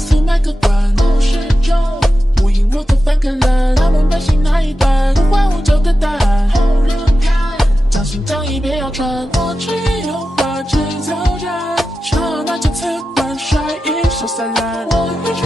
似那个关。故事中，无影若同翻个烂，他们百姓哪一半？无花无酒的答案。后人看，将信将疑别谣传。我只有花枝酒盏，刹那间瓷罐甩一手散烂。我也只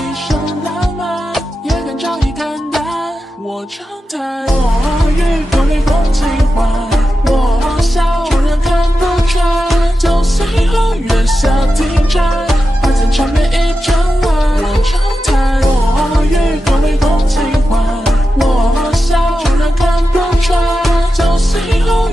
一生浪漫，也敢仗义肝胆。我长叹，我欲风雨风清欢，我笑人看不穿。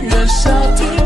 月下听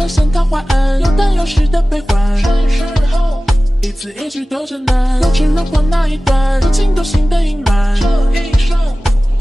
乱世桃花庵，有得有失的悲欢。上时候，一字一句都艰难。若痴若狂那一段，多情多心的隐瞒。这一生，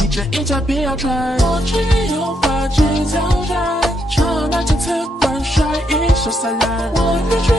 一针一扎偏要穿。我只有发指挑战，唱那青瓷冠，甩一手散烂。我一追。